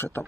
ти там.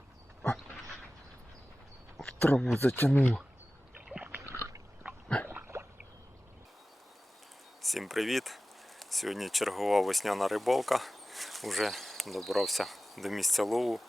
В траву затягнуло. Всім привіт! Сьогодні чергова весняна рибалка. Уже добрався до місця лову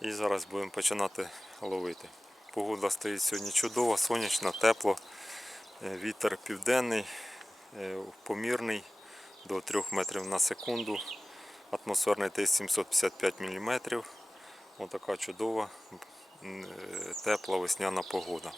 і зараз будемо починати ловити. Погода стоїть сьогодні чудова, сонячна, тепло, Е, вітер південний, е, помірний до 3 метрів на секунду. Атмосферний тиск 755 мм. Отака чудова, е, тепла весняна погода.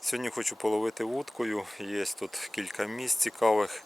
Сьогодні хочу половити вудкою. Є тут кілька місць цікавих.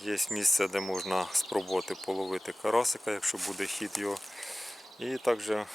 Є місце, де можна спробувати половити карасика, якщо буде хід його. І також е,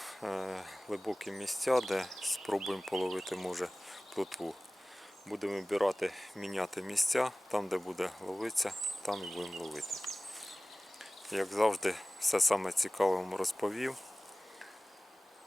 глибокі місця, де спробуємо половити може плотву. Будемо вибирати, міняти місця, там де буде ловитися, там і будемо ловити. Як завжди, все саме цікаве вам розповів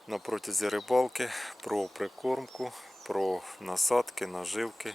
на протязі рибалки про прикормку, про насадки, наживки.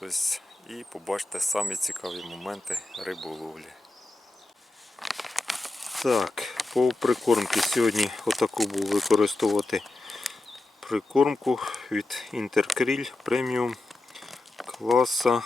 Тобто, і побачите самі цікаві моменти риболовлі. Так, по прикормці сьогодні отаку буду використовувати прикормку від Interkrill Premium класа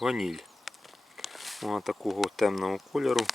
ваніль. Вона такого темного кольору.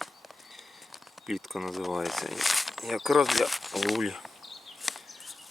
Плітка називається. Якраз для ловлі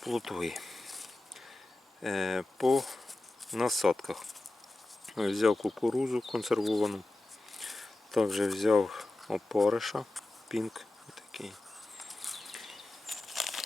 плотви. Е, По насадках взяв кукурузу консервовану. Також взяв опариша пінк такий.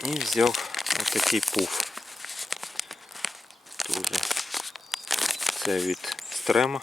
І взяв отакий пуф. Дуже це від стрема.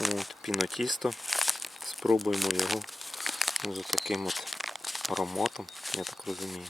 От, пінотісто. Спробуємо його з таким от ароматом, я так розумію.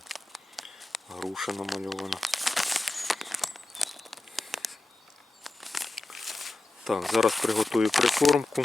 Груша намальована. Так, зараз приготую прикормку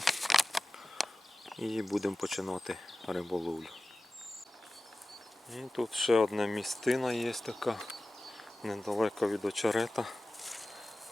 і будемо починати риболовлю. І тут ще одна містина є така, недалеко від очерета.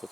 Тут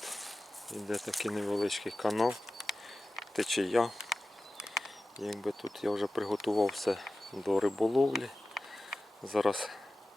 йде такий невеличкий канал, течія. Якби тут я вже приготував все до риболовлі. Зараз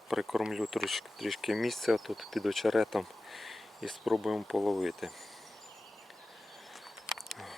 прикормлю трішки, трішки місця тут під очеретом і спробуємо половити.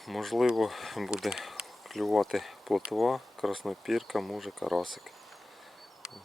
Можливо, буде клювати плотва, краснопірка, може карасик.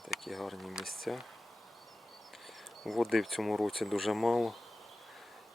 Такі гарні місця. Води в цьому році дуже мало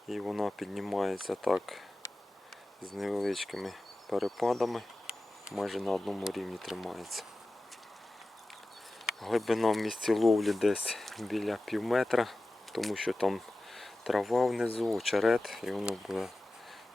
і вона піднімається так з невеличкими перепадами, майже на одному рівні тримається. Глибина в місці ловлі десь біля пів метра, тому що там трава внизу, очерет і воно буде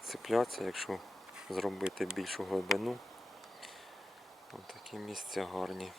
цеплятися, якщо зробити більшу глибину. Ось такі місця гарні.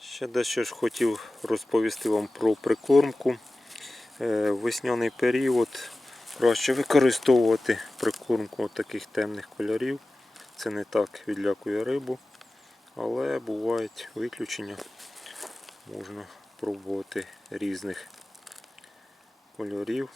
Ще дещо ж хотів розповісти вам про прикормку. Е, Весняний період краще використовувати прикормку таких темних кольорів. Це не так відлякує рибу, але бувають виключення. Можна пробувати різних кольорів.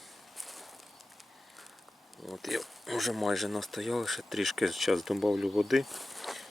От я вже майже настояв, ще трішки зараз додавлю води.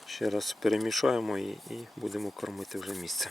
Ще раз перемішаємо і, і будемо кормити вже місце.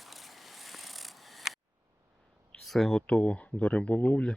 Все готово до риболовлі.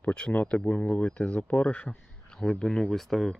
Починати будемо ловити з опариша. Глибину виставив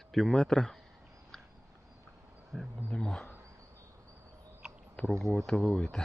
з пів метра. І Будемо пробувати ловити.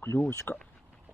Кльовочка.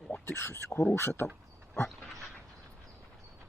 О, ти щось хороше там.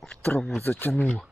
В траву затягнуло.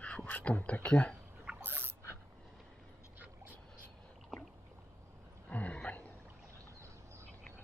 Що ж там таке?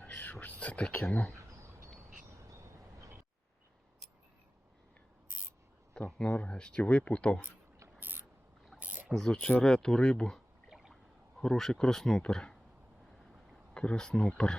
Що ж це таке, ну? Так, нарешті випутав з очерету рибу. Хороший краснопер. Краснопер.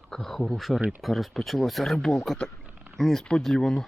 Яка хороша рибка розпочалася рибалка так несподівано.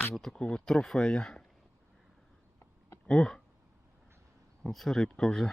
З такого трофея. О! Оце рибка вже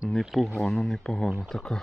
непогано, непогано така.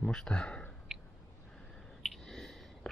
Можете.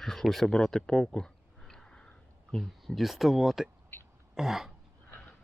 Прийшлося брати палку і діставати. О,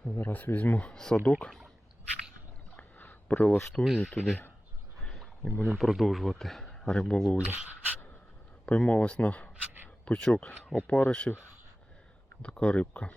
зараз візьму садок, прилаштую туди і будемо продовжувати риболовлю. Поймалась на пучок опаришів така рибка.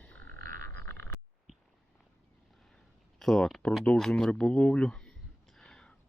Так, продовжуємо риболовлю.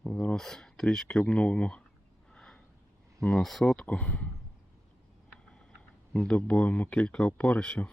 Зараз трішки обновимо насадку. Добавимо кілька опаришів.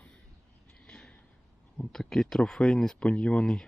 Ось такий трофей несподіваний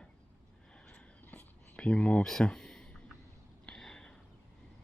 піймався.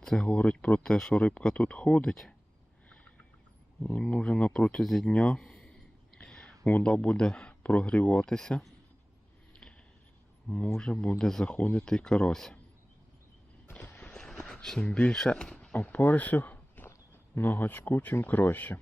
Це говорить про те, що рибка тут ходить. І може на протязі дня вода буде прогріватися. Може буде заходити і карась. Чим більше опаришів на гачку, чим краще.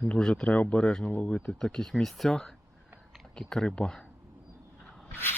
Дуже треба обережно ловити в таких місцях, так як риба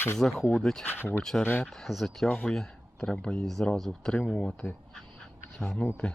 заходить в очерет, затягує, треба її зразу втримувати, тягнути.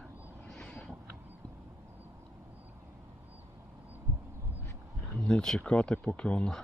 Не чекати, поки вона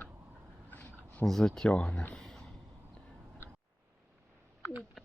затягне.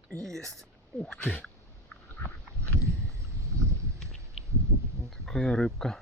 Єсть! Ух ти! Ось така рибка.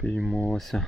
Піймалася.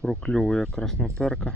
Прокльовує красноперка.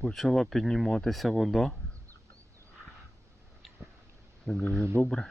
Почала підніматися вода. Це дуже добре.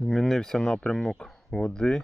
Змінився напрямок води.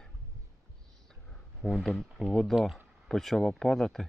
Вода, вода почала падати.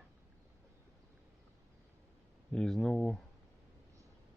І знову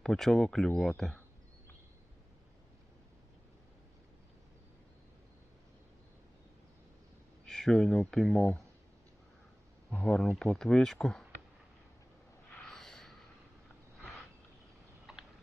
почало клювати. Щойно впіймав гарну плотвичку.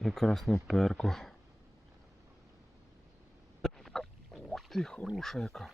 І красноперку. Ух ти, хороша яка.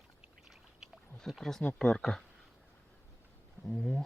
Оце красноперка. О,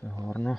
це гарно.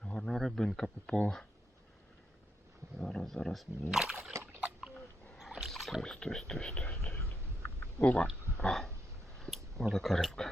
Гарна рибинка попала. Зараз, зараз мені. Стой, стой, стой, стой, стой. Ова! О, Ось така рибка.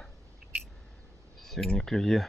Сьогодні клює.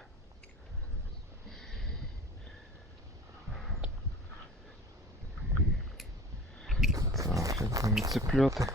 Так, ще будемо цепляти.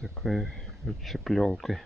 Такою відчеплялкою.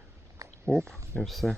Оп, і все.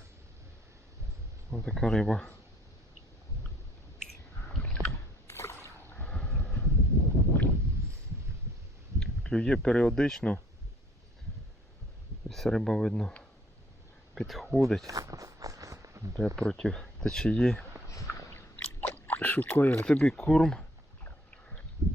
Ось така риба. Клює періодично. Ось риба видно підходить. Де проти течії. Шукає тобі корм.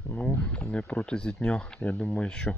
Ну, не протязі дня. Я думаю, що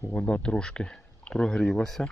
вода трошки прогрілася.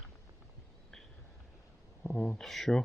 От що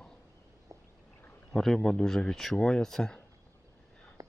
риба дуже відчуває це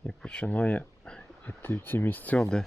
і починає йти в ці місця, де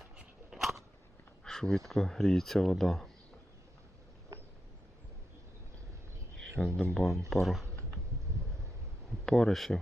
швидко гріється вода. Зараз додамо пару опаришів.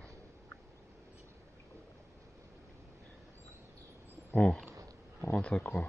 О, отако.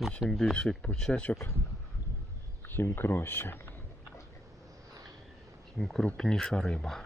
І чим більший пучечок, тим краще. Тим крупніша риба.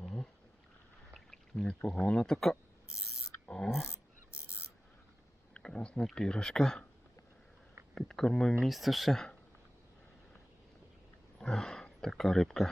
О, непогана така. О. Красна пірочка. Підкормив місце ще. О, така рибка.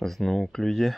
Знову клює.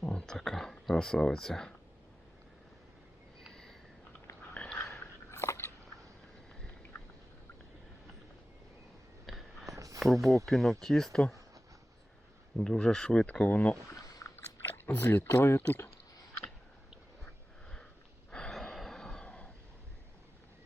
Ось така красавиця. пробував пінов тісто. Дуже швидко воно злітає тут.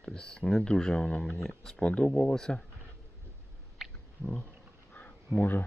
Тобто Не дуже воно мені сподобалося. Ну, Може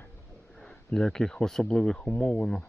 для яких особливих умов воно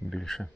більше.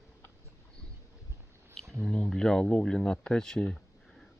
Ну, Для ловлі на течії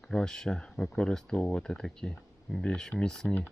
краще використовувати такі більш міцні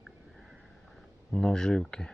наживки.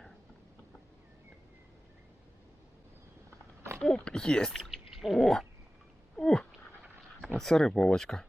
Оп, єсть! О! О! Оце риболочка.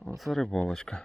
Оце риболочка.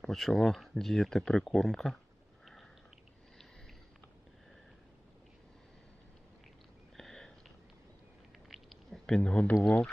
Почала діяти прикормка. Підгодував.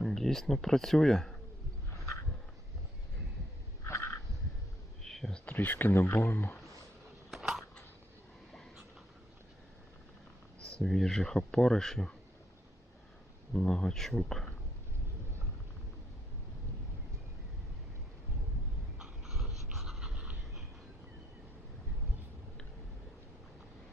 Дійсно працює. Зараз трішки додамо. Свіжих опаришів на.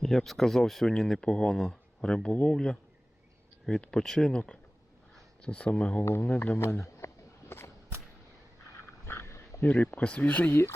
Я б сказав, сьогодні непогана риболовля, відпочинок. Це саме головне для мене. І рибка свіжа є.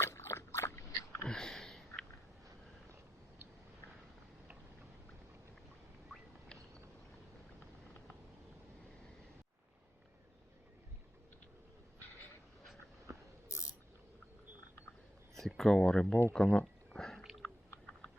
Цікава рибалка на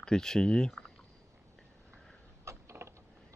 течії.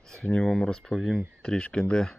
Сьогодні вам розповім трішки де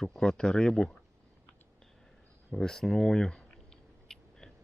шукати рибу весною,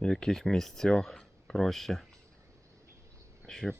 в яких місцях краще, щоб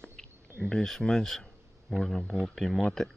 більш-менш можна було піймати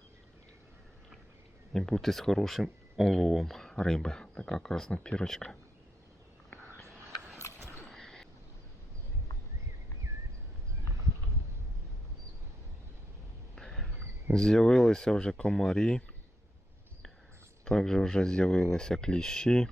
і бути з хорошим уловом риби. Така краснопірочка. З'явилися вже комарі. Також вже з'явилися кліщі.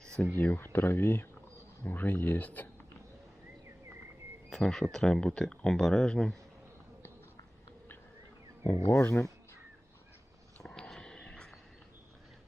Сидів в траві, вже є. Так що треба бути обережним, уважним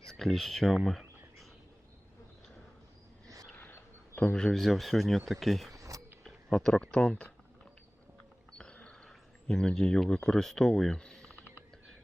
з кліщами. Також взяв сьогодні такий атрактант. Іноді його використовую.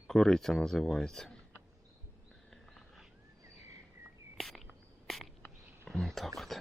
Кориця називається. Так от.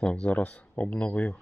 Так, зараз обновив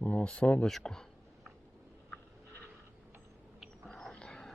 насадочку.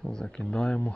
Закидаємо.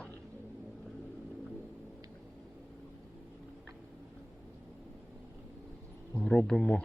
Робимо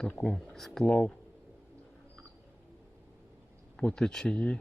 таку сплав по течії.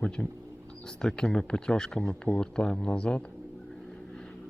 Потім з такими потяжками повертаємо назад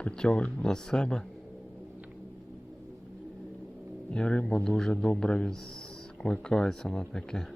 потягуємо на себе. І риба дуже добре відкликається на таке.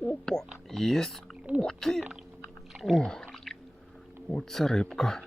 Опа! Єсть! Ух ти! О! Оце рибка.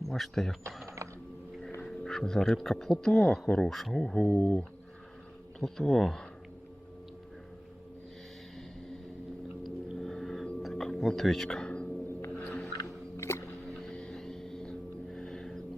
Бачите як. Що за рибка? Плотва хороша. Ого! Плотва. Така.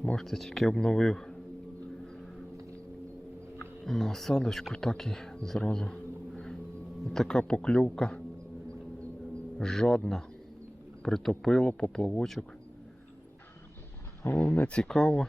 Бачите, тільки обновив насадочку, так і зразу. Така покльовка жадна. Притопило поплавочок. Головне цікаво.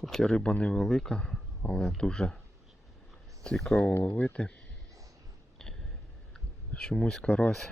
Хоч і риба невелика, але дуже цікаво ловити. Чомусь карась,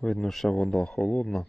видно, що вода холодна.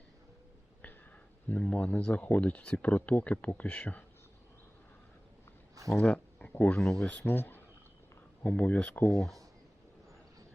Нема, не заходить в ці протоки поки що. Але кожну весну обов'язково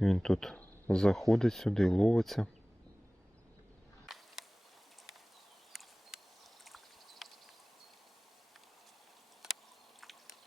він тут заходить сюди, ловиться.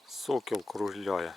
Сокіл кружляє.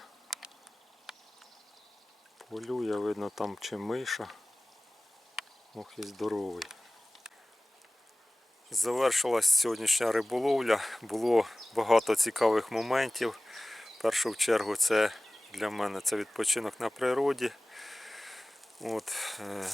Полює, видно там чи миша. Ох і здоровий. Завершилась сьогоднішня риболовля. Було багато цікавих моментів. В першу чергу це для мене це відпочинок на природі. От, е,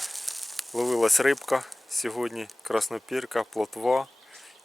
ловилась рибка сьогодні, краснопірка, плотва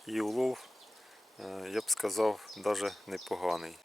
і улов, е, я б сказав, навіть непоганий.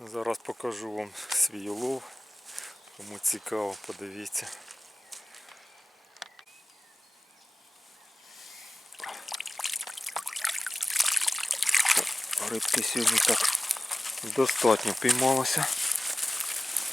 Зараз покажу вам свій улов. Кому цікаво, подивіться. Рибки сьогодні так достатньо піймалося.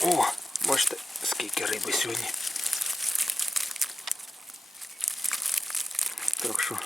О, бачите, скільки риби сьогодні. Так що,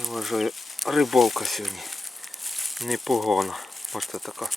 я вважаю, рибалка сьогодні непогана. Бачите, така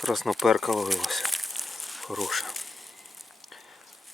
красноперка ловилася. Хороша.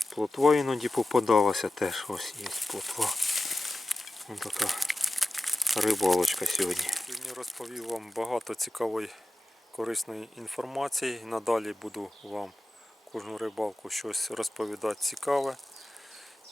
Плотва іноді попадалася теж. Ось є плотва. Ось така рибалочка сьогодні. Сьогодні розповів вам багато цікавої корисної інформації. Надалі буду вам кожну рибалку щось розповідати цікаве.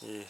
І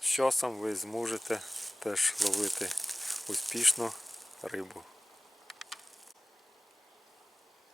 з часом ви зможете теж ловити успішно рибу.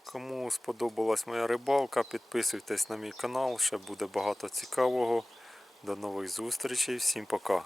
Кому сподобалась моя рибалка, підписуйтесь на мій канал, ще буде багато цікавого. До нових зустрічей, всім пока.